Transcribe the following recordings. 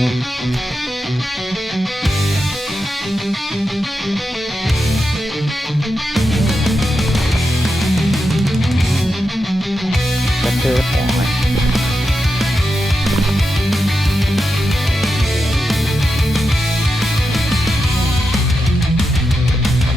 Kata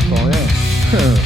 Soalnya Di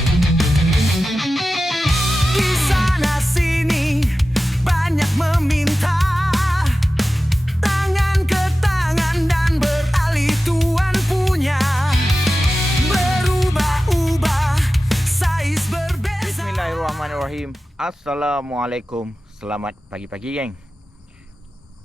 Assalamualaikum. Selamat pagi-pagi geng.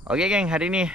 Okey geng hari ni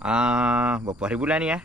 uh, Berapa hari bulan ni ya?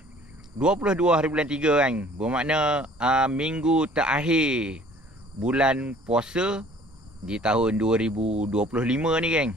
22 hari bulan 3 kan Bermakna uh, minggu terakhir Bulan puasa Di tahun 2025 ni geng.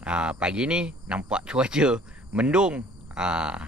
Uh, Pagi ni nampak cuaca mendung. Uh,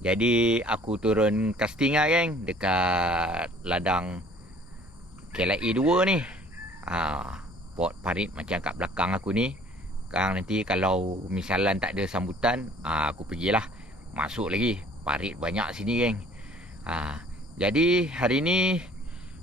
Jadi aku turun casting lah geng Dekat ladang KLIA 2 ni. Uh, Port parit macam kat belakang aku ni. Sekarang nanti kalau misalan tak ada sambutan uh, Aku pergilah. Masuk lagi. Parit banyak sini geng. Uh, Jadi hari ni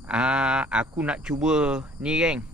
uh, Aku nak cuba ni geng.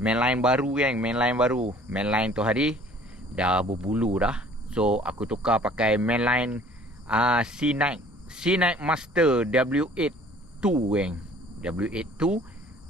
Mainline baru geng. Mainline baru. Mainline tu hari Dah berbulu dah. So aku tukar pakai mainline uh, C-Night. C-Night Master W82 geng. W82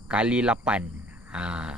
kali 8 Ha,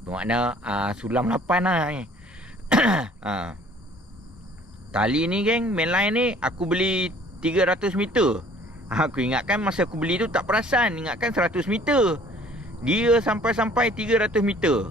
bermakna uh, sulam 8 lah ni. ha. Tali ni geng, mainline ni aku beli 300 meter. Ha, aku ingatkan masa aku beli tu tak perasan, ingatkan 100 meter. Dia sampai-sampai 300 meter.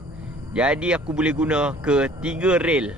Jadi aku boleh guna ke 3 rail.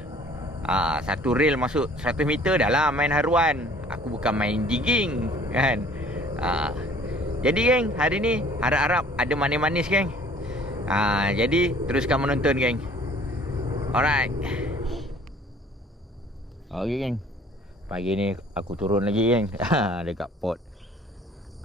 Ha, satu rail masuk 100 meter dah lah main haruan. Aku bukan main jigging kan. Ha, jadi geng, hari ni harap-harap ada manis-manis geng. Ha, jadi teruskan menonton geng. Alright. Okey geng. Pagi ni aku turun lagi geng. Ha, Dekat port.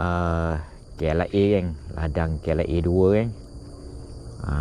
Uh, KLIA geng. Ladang KLIA 2 geng. Ha,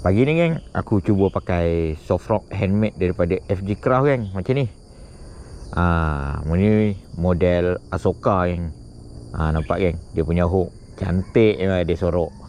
pagi ni geng, aku cuba pakai soft rock handmade daripada FG Craft geng. Macam ni. Ah, ha, ni model Asoka geng. Ha, nampak geng, dia punya hook cantik memang dia sorok.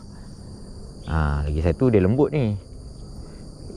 Ha, lagi satu dia lembut ni.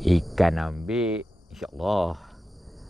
Ikan ambil insya-Allah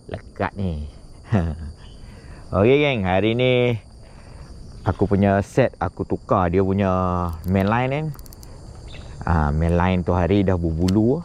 lekat ni. Okey geng, hari ni aku punya set aku tukar dia punya mainline kan. Ah, ha, mainline tu hari dah berbulu.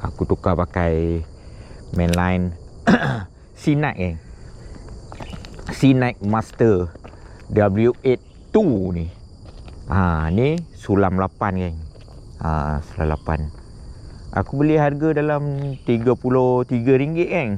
Aku tukar pakai mainline C-Night geng. C-Night Master W82 ni. Ha ni sulam 8 geng. Ha sulam 8. Aku beli harga dalam RM33 geng.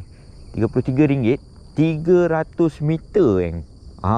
RM33 300 meter geng. Ha.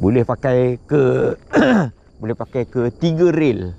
Boleh pakai ke boleh pakai ke 3 rail.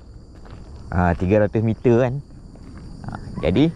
Ha 300 meter kan. Ha, jadi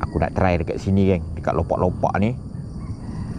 aku nak try dekat sini geng, dekat lopak-lopak ni.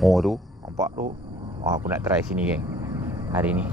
Oh tu, nampak tu. Oh, aku nak try sini geng Hari ni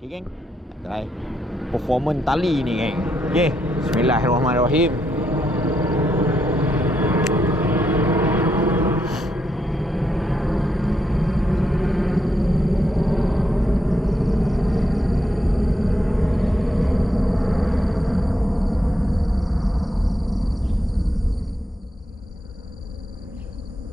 Okay geng try Performance tali ni geng. Okay Bismillahirrahmanirrahim.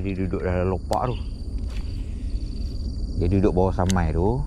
Dia duduk dalam lopak tu Dia duduk bawah samai tu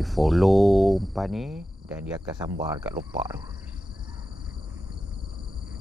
Dia follow umpan ni Dan dia akan sambar dekat lopak tu.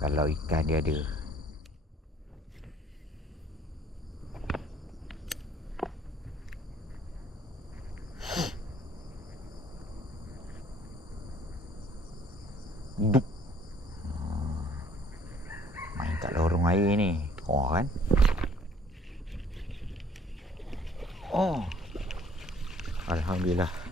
Kalau ikan dia ada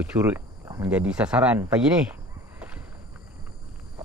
ekor curut menjadi sasaran pagi ni.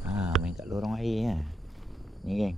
Ha, main kat lorong air ya. Ni geng.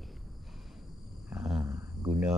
Ha, guna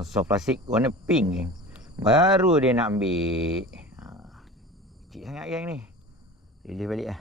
soft plastik warna pink geng. Baru dia nak ambil. Ha, kecil sangat geng ni. Pilih balik lah.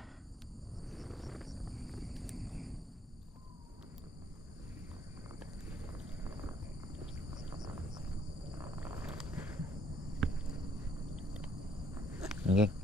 Okay.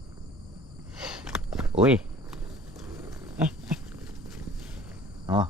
Oi. Eh. Oh,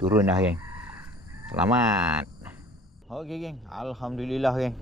turun dah geng. Selamat. Okey geng, alhamdulillah geng.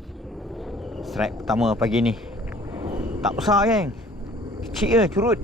Strike pertama pagi ni. Tak besar geng. Kecil je curut.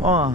Oh.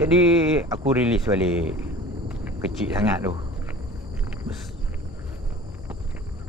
Jadi aku release balik. Kecil sangat tu.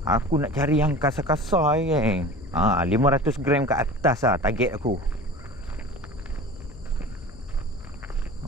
Aku nak cari yang kasar-kasar geng. Ha, 500 gram ke atas lah target aku.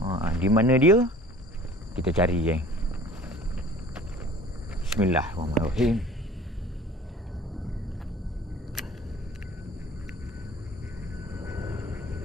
Ha, di mana dia? Kita cari geng. Bismillahirrahmanirrahim.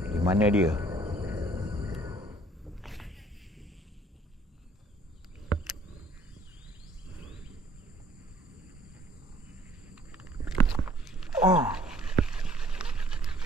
Di mana dia? Oh.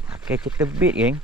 Pakai bait geng.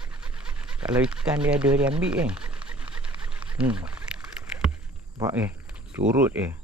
Kalau ikan dia ada dia ambil geng. Hmm. Nampak eh. Curut eh.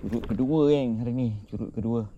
Curut kedua geng hari ni. Curut kedua.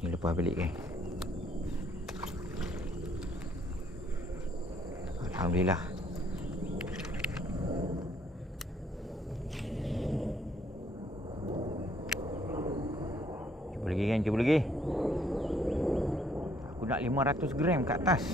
Ni lepas balik geng. Alhamdulillah. Cuba lagi kan, cuba lagi. Aku nak 500 gram kat atas.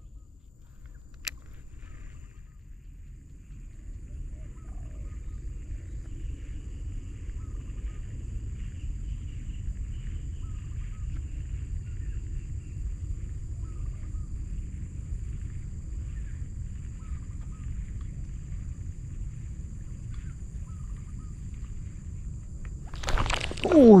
Uh.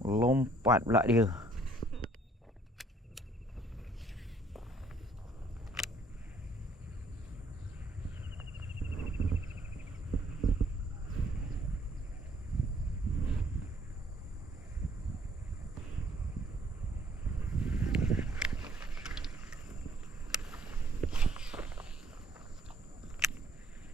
Lompat pula dia.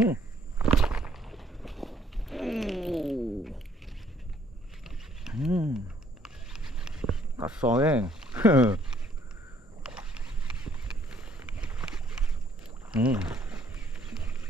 Hmm. Hmm. Kasar kan? hmm.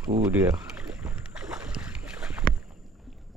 Oh dia.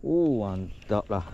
Oh mantap lah.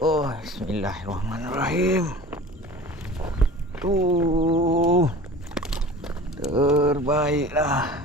Oh bismillahirrahmanirrahim. Tu. Terbaiklah.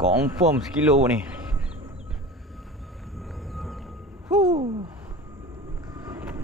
Confirm sekilo ni. Huh.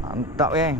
Mantap geng.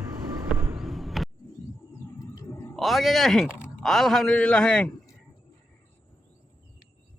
Okey geng. Alhamdulillah geng.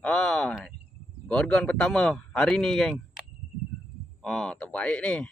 Ah, gorgon pertama hari ni geng. Ah, terbaik ni.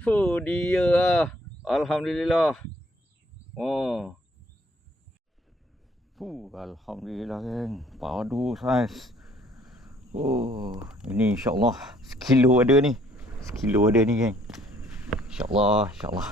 Fuh, dia lah. Alhamdulillah. Oh. Fuh, alhamdulillah geng. Padu saiz. Oh, ini insyaAllah sekilo ada ni. Sekilo ada ni geng. InsyaAllah, insyaAllah.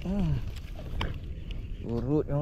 Hmm. Urutnya.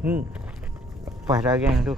Hmm. Lepas dah geng tu.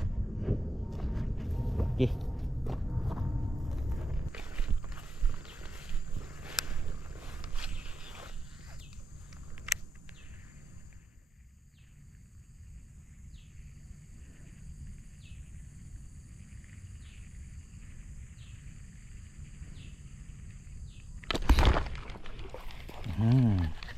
Hmm.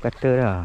Kata dah.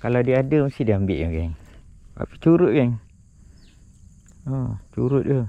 Kalau dia ada mesti dia ambil je geng. Tapi curut geng. Ha, curut dia.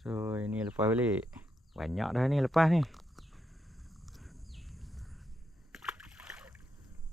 So ini lepas balik. Banyak dah ni lepas ni.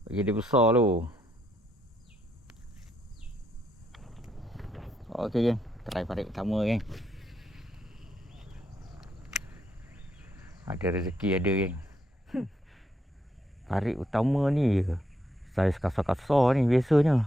Bagi dia besar tu. Okey geng. Try parik pertama geng. Ada rezeki ada geng. Parik utama ni. Saiz kasar-kasar ni biasanya.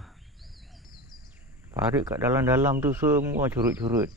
Parik kat dalam-dalam tu semua curut-curut.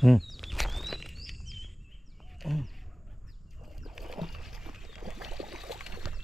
Hmm.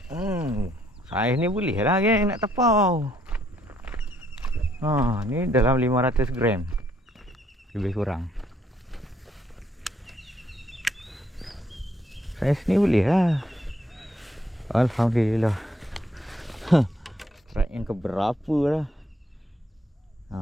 Hmm. Saiz ni boleh lah geng nak tepau. Ha, ni dalam 500 gram. Lebih kurang. Saiz ni boleh lah. Alhamdulillah. Strike yang keberapa dah. Ha.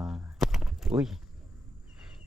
Ui.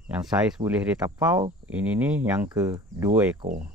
Yang saiz boleh dia tapau, ini ni yang ke dua ekor.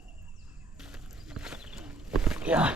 Ya.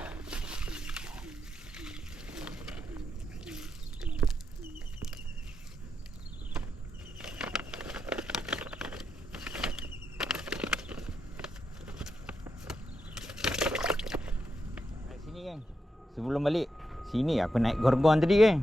Sebelum balik, sini aku naik gorgon tadi kan.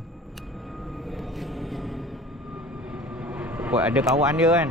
Kau ada kawan dia kan.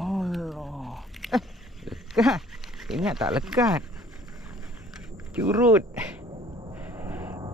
Allah. Eh, lekat. Ingat tak lekat. Curut.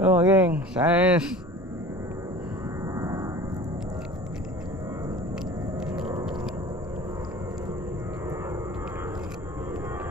Oh, geng. Saiz.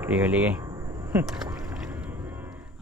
Okey, boleh, geng.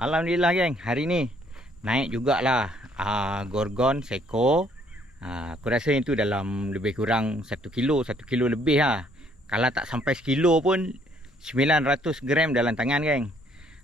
Alhamdulillah, geng. Hari ni naik jugalah uh, gorgon seko. Uh, aku rasa itu dalam lebih kurang 1 kilo, 1 kilo lebih lah. Kalau tak sampai sekilo pun 900 gram dalam tangan geng.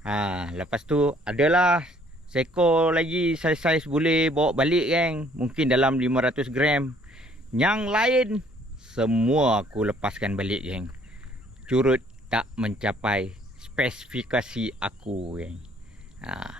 Ha, lepas tu adalah seko lagi saiz-saiz boleh bawa balik geng. Mungkin dalam 500 gram. Yang lain semua aku lepaskan balik geng. Curut tak mencapai spesifikasi aku geng. Ha.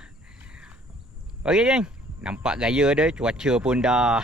Okey geng. Nampak gaya dia cuaca pun dah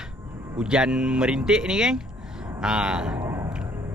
hujan merintik ni geng. Ha,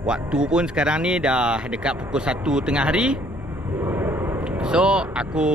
Waktu pun sekarang ni dah dekat pukul 1 tengah hari. So, aku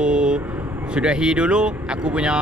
sudahi dulu aku punya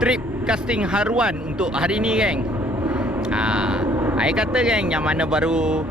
trip casting haruan untuk hari ni, geng. Ha, I kata, geng, yang mana baru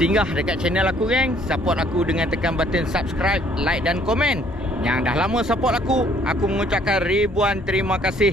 singgah dekat channel aku, geng, support aku dengan tekan button subscribe, like dan komen. Yang dah lama support aku, aku mengucapkan ribuan terima kasih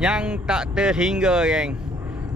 yang tak terhingga, geng.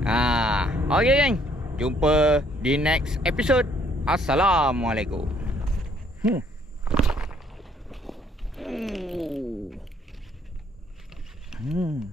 Ha, okey, geng. Jumpa di next episode. Assalamualaikum. Hmm. Hmm.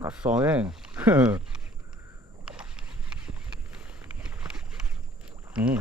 Kasar kan? hmm.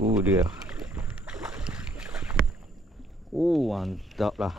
Tu dia. Oh, mantap lah.